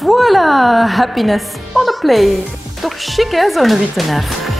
Voilà, happiness on a plate. Toch chic hè, zo'n witte nerf.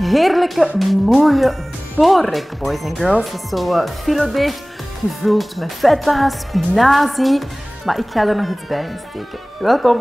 Heerlijke, mooie borek, boys and girls. Dat is zo uh, filodeeg, gevuld met feta, spinazie. Maar ik ga er nog iets bij insteken. Welkom.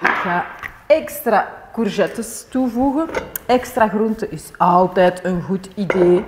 Ik ga extra courgettes toevoegen. Extra groente is altijd een goed idee.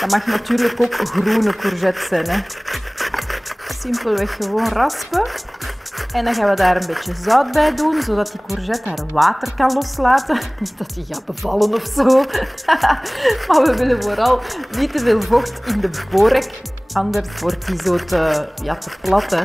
Dat mag natuurlijk ook groene courgette zijn. Hè. Simpelweg gewoon raspen. En dan gaan we daar een beetje zout bij doen, zodat die courgette haar water kan loslaten. Niet dat die gaat bevallen of zo. maar we willen vooral niet te veel vocht in de borek. Anders wordt die zo te, ja, te plat. Hè.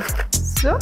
Zo.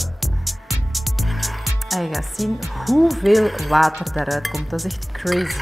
En je gaat zien hoeveel water daaruit komt. Dat is echt crazy.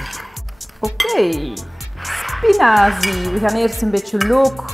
Oké, spinazie. We gaan eerst een beetje look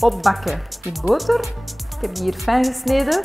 opbakken in boter. Ik heb die hier fijn gesneden.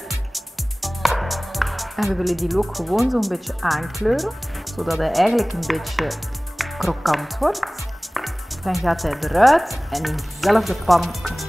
En we willen die look gewoon zo'n beetje aankleuren, zodat hij eigenlijk een beetje krokant wordt. Dan gaat hij eruit en in dezelfde pan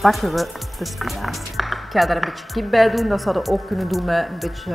bakken we de spinazie. Ik ga daar een beetje kip bij doen. Dat zouden we ook kunnen doen met een beetje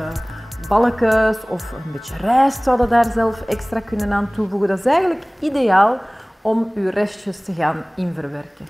balkjes of een beetje rijst zouden daar zelf extra kunnen aan toevoegen. Dat is eigenlijk ideaal om uw restjes te gaan inverwerken.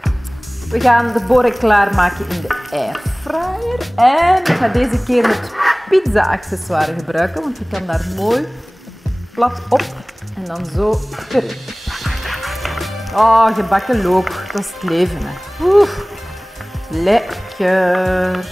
We gaan de borek klaarmaken in de airfryer. En ik ga deze keer het pizza-accessoire gebruiken, want je kan daar mooi plat op en dan zo erin. Oh, gebakken look, dat is het leven. Hè. Lekker.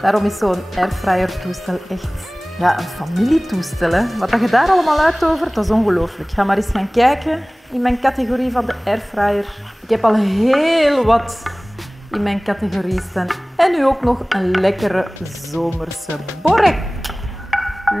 Daarom is zo'n airfryer toestel echt ja, een familietoestel. Hè. Wat je daar allemaal uitovert, dat is ongelooflijk. Ga maar eens gaan kijken in mijn categorie van de airfryer. Ik heb al heel wat in mijn categorie staan. En nu ook nog een lekkere zomerse borek.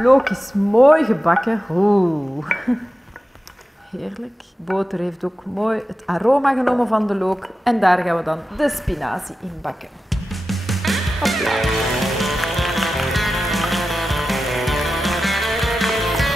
Look is mooi gebakken. Oeh. Heerlijk. Boter heeft ook mooi het aroma genomen van de look. En daar gaan we dan de spinazie in bakken.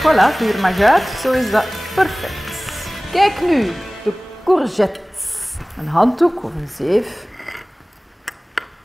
Voilà, vuur mag uit. Zo is dat perfect. Kijk nu, de courgettes. Een handdoek of een zeef.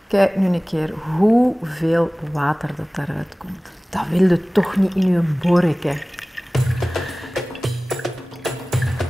Kijk nu een keer hoeveel water dat daaruit komt. Dat wil je toch niet in je bork, hè.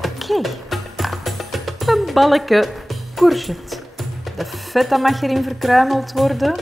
Oké. Een balkje courgette. De feta mag erin verkruimeld worden.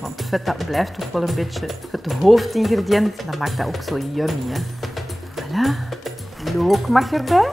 Want feta blijft toch wel een beetje het hoofdingrediënt. Dat maakt dat ook zo yummy, hè. Voilà. Look mag erbij.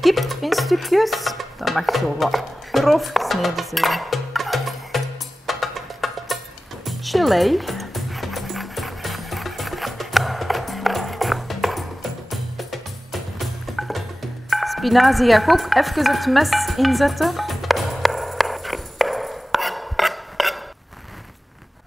Kip in stukjes. Dat mag zo wat grof gesneden zijn. Chili. Spinazie ga ik ook even het mes inzetten.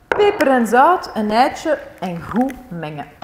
Peper en zout, een eitje en goed mengen.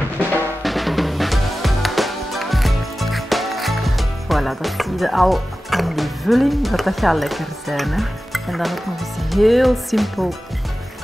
Voilà, dat zie je al aan die vulling, dat dat gaat lekker zijn. Hè? En dan ook nog eens heel simpel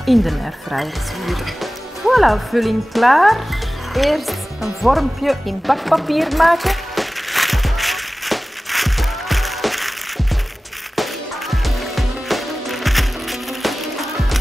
in de airfryer. Voilà, vulling klaar. Eerst een vormpje in bakpapier maken.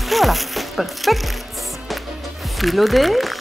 Voilà, perfect. Filodeeg.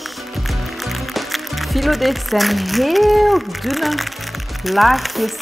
Filodeeg zijn heel dunne laagjes.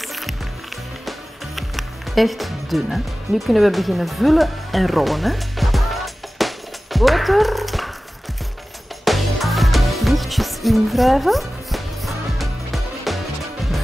Echt dun. Hè? Nu kunnen we beginnen vullen en rollen. Hè? Boter. Lichtjes invrijven.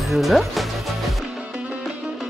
Vullen.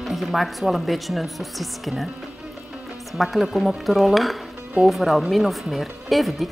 En je maakt wel een beetje een sausisken. Hè? Het is makkelijk om op te rollen. Overal min of meer even dik.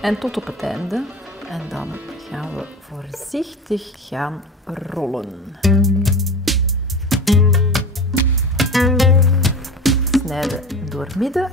En tot op het einde. En dan gaan we voorzichtig gaan rollen. Snijden door midden.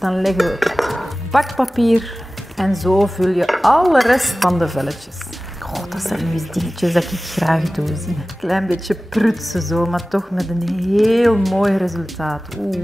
Dan leggen we het bakpapier en zo vul je alle rest van de velletjes. Oh, dat zijn nu dingetjes dat ik graag doe. Zie. Klein beetje prutsen zo, maar toch met een heel mooi resultaat. Oeh,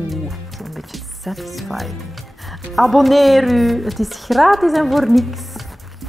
zo'n beetje satisfying. Abonneer u, het is gratis en voor niks.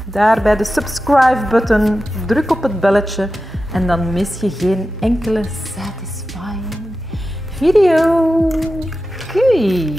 Daar bij de subscribe-button, druk op het belletje en dan mis je geen enkele satisfying video. Oké.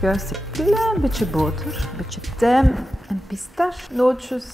Juist een klein beetje boter, een beetje tijm en pistachenootjes.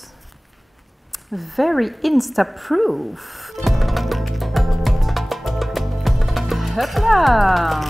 Very insta-proof. Hopla.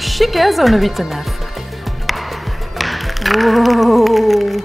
Chic hè, zo'n witte nerf. Wow.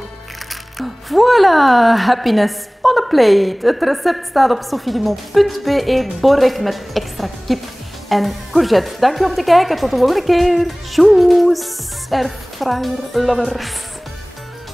Voilà, happiness on a plate. Het recept staat op sophiedumont.be, borrek met extra kip en courgette. Dank u om te kijken, tot de volgende keer. Tjoes, airfryer lovers.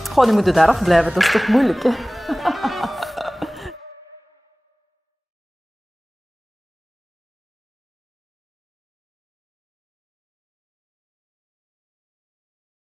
Gewoon, nu moeten daar afblijven, dat is toch moeilijk hè?